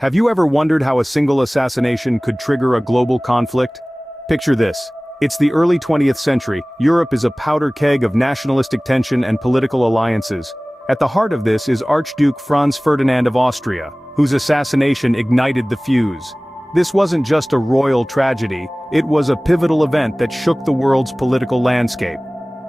Have you ever wondered how a single assassination could trigger a global conflict? Picture this. It's the early 20th century, Europe is a powder keg of nationalistic tension and political alliances. At the heart of this is Archduke Franz Ferdinand of Austria, whose assassination ignited the fuse. This wasn't just a royal tragedy, it was a pivotal event that shook the world's political landscape.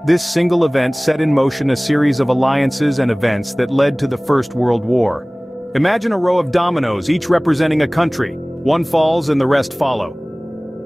This single event set in motion a series of alliances and events that led to the First World War. Imagine a row of dominoes, each representing a country. One falls and the rest follow.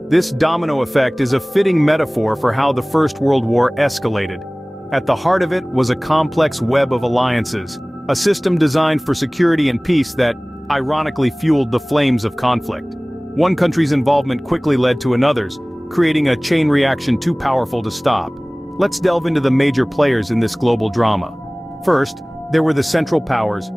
This domino effect is a fitting metaphor for how the First World War escalated. At the heart of it was a complex web of alliances, a system designed for security and peace that, ironically fueled the flames of conflict. One country's involvement quickly led to another's, creating a chain reaction too powerful to stop. Let's delve into the major players in this global drama. First, there were the Central Powers,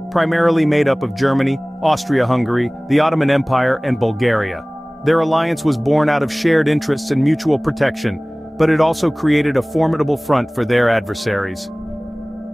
primarily made up of Germany, Austria-Hungary, the Ottoman Empire and Bulgaria. Their alliance was born out of shared interests and mutual protection, but it also created a formidable front for their adversaries.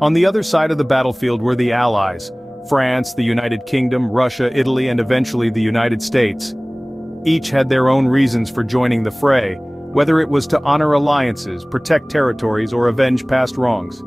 On the other side of the battlefield were the Allies, France, the United Kingdom, Russia, Italy and eventually the United States. Each had their own reasons for joining the fray, whether it was to honor alliances, protect territories or avenge past wrongs.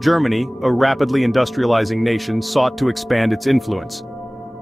Germany, a rapidly industrializing nation sought to expand its influence.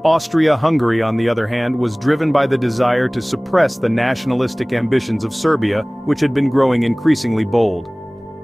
Austria-Hungary on the other hand was driven by the desire to suppress the nationalistic ambitions of Serbia, which had been growing increasingly bold.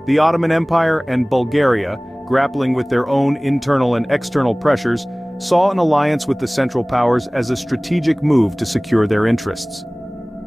The Ottoman Empire and Bulgaria, grappling with their own internal and external pressures, saw an alliance with the Central Powers as a strategic move to secure their interests.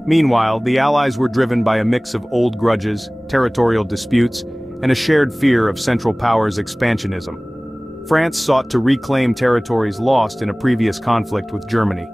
Meanwhile, the Allies were driven by a mix of old grudges, territorial disputes, and a shared fear of Central Powers' expansionism. France sought to reclaim territories lost in a previous conflict with Germany.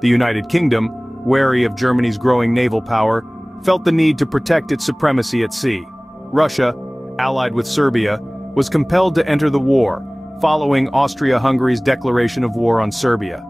The United Kingdom, wary of Germany's growing naval power, felt the need to protect its supremacy at sea. Russia, allied with Serbia, was compelled to enter the war, following Austria-Hungary's declaration of war on Serbia.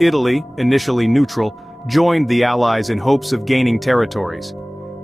Italy, initially neutral, joined the Allies in hopes of gaining territories.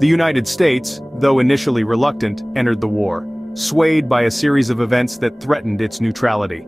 The United States, though initially reluctant, entered the war, swayed by a series of events that threatened its neutrality.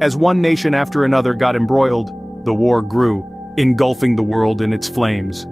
As one nation after another got embroiled, the war grew, engulfing the world in its flames.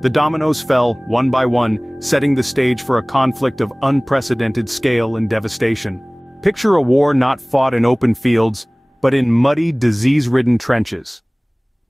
The dominoes fell, one by one, setting the stage for a conflict of unprecedented scale and devastation. Picture a war not fought in open fields, but in muddy, disease-ridden trenches.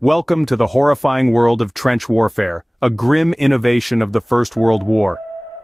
Welcome to the horrifying world of trench warfare, a grim innovation of the First World War.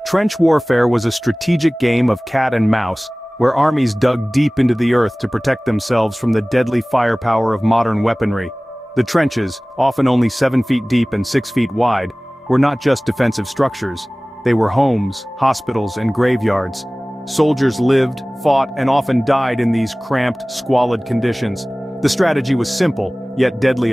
Trench warfare was a strategic game of cat and mouse, where armies dug deep into the earth to protect themselves from the deadly firepower of modern weaponry. The trenches, often only 7 feet deep and 6 feet wide, were not just defensive structures. They were homes, hospitals and graveyards. Soldiers lived, fought and often died in these cramped, squalid conditions. The strategy was simple, yet deadly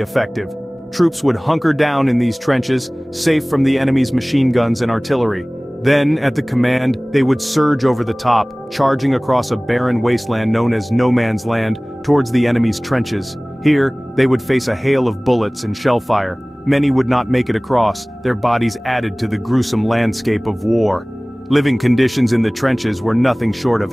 effective. Troops would hunker down in these trenches, safe from the enemy's machine guns and artillery. Then, at the command, they would surge over the top, charging across a barren wasteland known as No Man's Land, towards the enemy's trenches. Here, they would face a hail of bullets and shellfire. Many would not make it across, their bodies added to the gruesome landscape of war. Living conditions in the trenches were nothing short of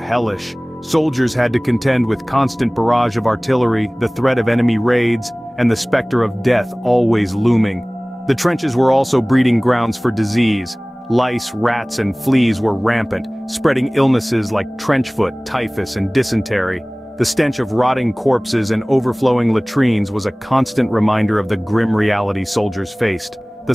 hellish. Soldiers had to contend with constant barrage of artillery, the threat of enemy raids, and the specter of death always looming. The trenches were also breeding grounds for disease. Lice, rats and fleas were rampant, spreading illnesses like trench foot, typhus and dysentery. The stench of rotting corpses and overflowing latrines was a constant reminder of the grim reality soldiers faced. The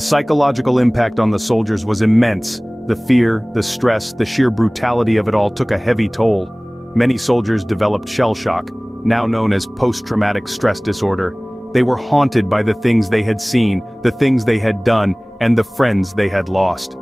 psychological impact on the soldiers was immense. The fear, the stress, the sheer brutality of it all took a heavy toll. Many soldiers developed shell shock, now known as post-traumatic stress disorder, they were haunted by the things they had seen, the things they had done, and the friends they had lost.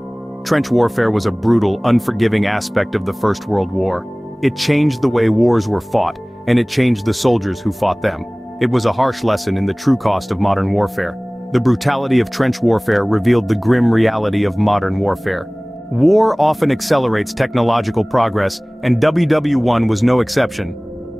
Trench warfare was a brutal, unforgiving aspect of the First World War. It changed the way wars were fought, and it changed the soldiers who fought them. It was a harsh lesson in the true cost of modern warfare. The brutality of trench warfare revealed the grim reality of modern warfare. War often accelerates technological progress, and WW1 was no exception.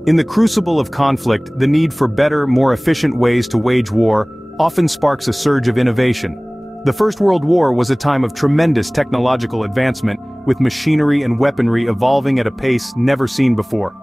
In the crucible of conflict, the need for better, more efficient ways to wage war often sparks a surge of innovation. The First World War was a time of tremendous technological advancement, with machinery and weaponry evolving at a pace never seen before.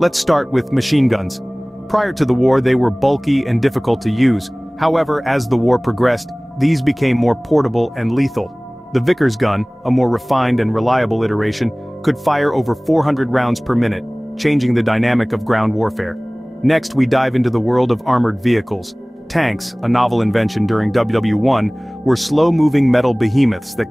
Let's start with machine guns. Prior to the war they were bulky and difficult to use, However, as the war progressed, these became more portable and lethal. The Vickers gun, a more refined and reliable iteration, could fire over 400 rounds per minute, changing the dynamic of ground warfare. Next we dive into the world of armored vehicles. Tanks, a novel invention during WW1, were slow-moving metal behemoths that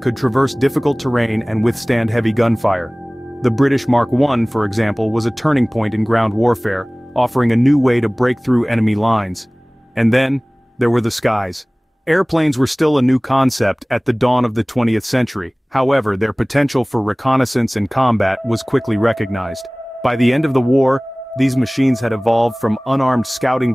could traverse difficult terrain and withstand heavy gunfire. The British Mark I, for example, was a turning point in ground warfare, offering a new way to break through enemy lines. And then, there were the skies. Airplanes were still a new concept at the dawn of the 20th century, however their potential for reconnaissance and combat was quickly recognized. By the end of the war, these machines had evolved from unarmed scouting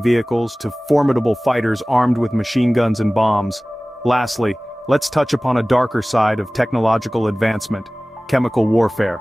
vehicles to formidable fighters armed with machine guns and bombs. Lastly, let's touch upon a darker side of technological advancement, chemical warfare.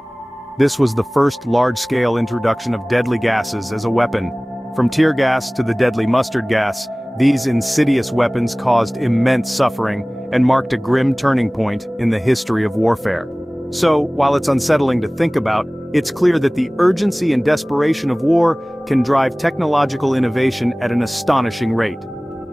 This was the first large-scale introduction of deadly gases as a weapon. From tear gas to the deadly mustard gas, these insidious weapons caused immense suffering and marked a grim turning point in the history of warfare. So, while it's unsettling to think about, it's clear that the urgency and desperation of war can drive technological innovation at an astonishing rate.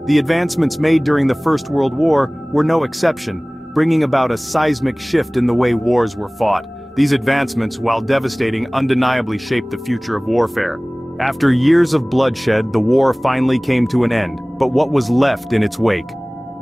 The advancements made during the First World War were no exception, bringing about a seismic shift in the way wars were fought. These advancements, while devastating, undeniably shaped the future of warfare. After years of bloodshed the war finally came to an end, but what was left in its wake?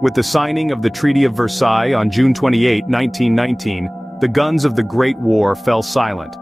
With the signing of the Treaty of Versailles on June 28, 1919, the guns of the Great War fell silent.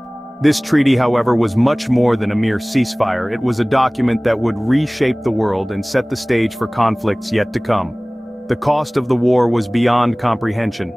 This treaty however was much more than a mere ceasefire, it was a document that would reshape the world and set the stage for conflicts yet to come. The cost of the war was beyond comprehension.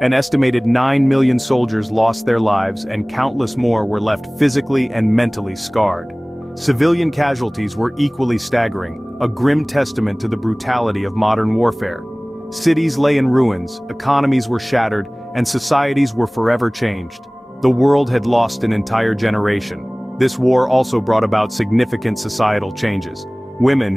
An estimated 9 million soldiers lost their lives and countless more were left physically and mentally scarred. Civilian casualties were equally staggering, a grim testament to the brutality of modern warfare. Cities lay in ruins, economies were shattered, and societies were forever changed. The world had lost an entire generation. This war also brought about significant societal changes. Women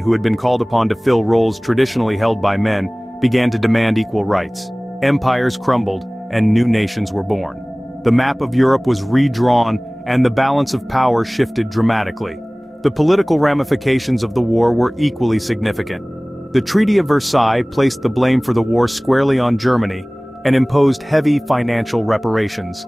who had been called upon to fill roles traditionally held by men began to demand equal rights. Empires crumbled, and new nations were born. The map of Europe was redrawn, and the balance of power shifted dramatically. The political ramifications of the war were equally significant. The Treaty of Versailles placed the blame for the war squarely on Germany and imposed heavy financial reparations.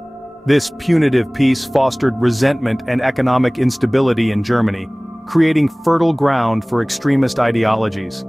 This punitive peace fostered resentment and economic instability in Germany, creating fertile ground for extremist ideologies.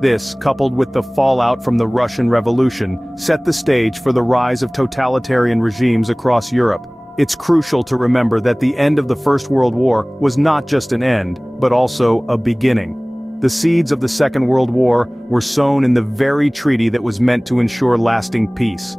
This, coupled with the fallout from the Russian Revolution, set the stage for the rise of totalitarian regimes across Europe. It's crucial to remember that the end of the First World War was not just an end, but also a beginning. The seeds of the Second World War were sown in the very treaty that was meant to ensure lasting peace.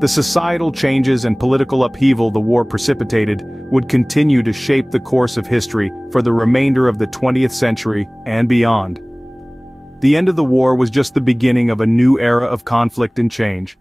The societal changes and political upheaval the war precipitated would continue to shape the course of history for the remainder of the 20th century and beyond. The end of the war was just the beginning of a new era of conflict and change.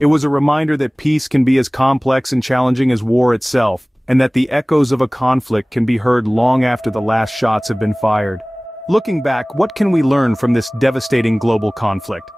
It was a reminder that peace can be as complex and challenging as war itself, and that the echoes of a conflict can be heard long after the last shots have been fired. Looking back, what can we learn from this devastating global conflict?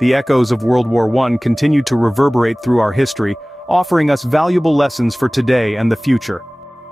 The echoes of World War I continue to reverberate through our history, offering us valuable lessons for today and the future.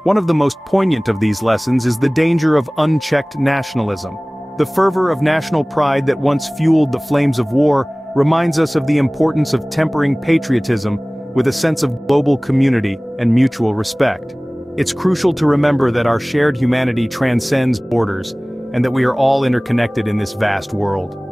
One of the most poignant of these lessons is the danger of unchecked nationalism. The fervor of national pride that once fueled the flames of war reminds us of the importance of tempering patriotism with a sense of global community and mutual respect. It's crucial to remember that our shared humanity transcends borders, and that we are all interconnected in this vast world.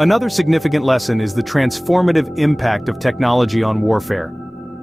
Another significant lesson is the transformative impact of technology on warfare.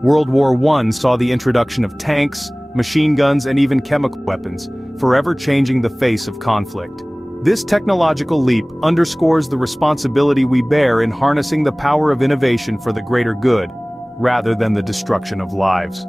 World War I saw the introduction of tanks, machine guns and even chemical weapons, forever changing the face of conflict. This technological leap underscores the responsibility we bear in harnessing the power of innovation for the greater good, rather than the destruction of lives.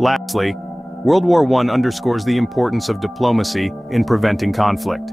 Lastly, World War I underscores the importance of diplomacy in preventing conflict.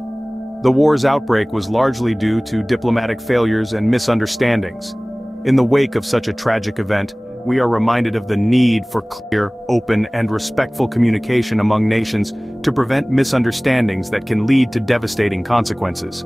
The war's outbreak was largely due to diplomatic failures and misunderstandings. In the wake of such a tragic event, we are reminded of the need for clear, open, and respectful communication among nations to prevent misunderstandings that can lead to devastating consequences.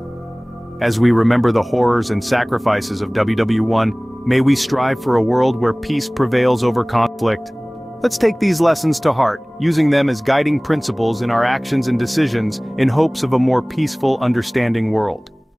As we remember the horrors and sacrifices of WW1, may we strive for a world where peace prevails over conflict. Let's take these lessons to heart, using them as guiding principles in our actions and decisions in hopes of a more peaceful, understanding world.